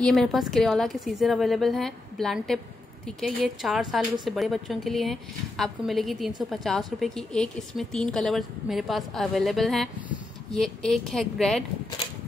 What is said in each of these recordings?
ये मेरे पास क्रियोला के सीज़र अवेलेबल हैं, ब्लांड टिप, ठीक है? ये चार साल उससे बड़े बच्चों के लिए हैं। आपको मिलेगी तीन सौ पचास रुपये की एक। इसमें तीन कलर मेरे पास अवेलेबल हैं। ये एक है रेड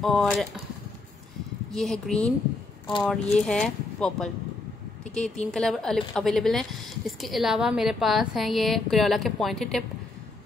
और ये है ग्रीन और ये है पर्पल, ठीक है? ये तीन कलर अवेलेबल हैं। इसके अलावा मेरे पास हैं ये क्रियोला के पॉइंटेड टिप।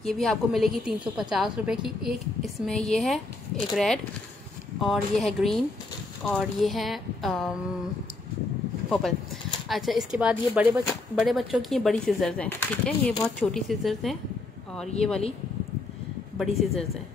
ये भी आपको मिलेगी तीन सौ पचास रुपये की एक। इसमें ये है एक रेड और ये है ग्रीन और ये है पर्पल अच्छा इसके बाद ये बड़े बच, बड़े बच्चों की ये बड़ी सीजर्स हैं, ठीक है? ये बहुत छोटी सीजर्स हैं और ये वाली बड़ी सीजर्स हैं,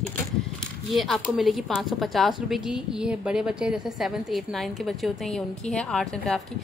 ठीक है? ये आपको मिलेगी पाँच सौ पचास रुपये की। ये बड़े बच्चे जैसे सेवन्थ एट नाइन्थ के बच्चे होते हैं, ये उनकी है आर्ट्स एंड क्राफ्ट की।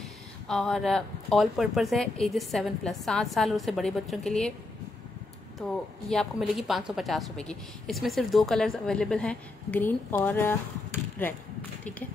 और ऑल पर्पज़ है एजेस सेवन प्लस सात साल और उससे बड़े बच्चों के लिए। तो ये आपको मिलेगी पाँच सौ पचास रुपये की। इसमें सिर्फ़ दो कलर्स अवेलेबल हैं ग्रीन और रेड ठीक है?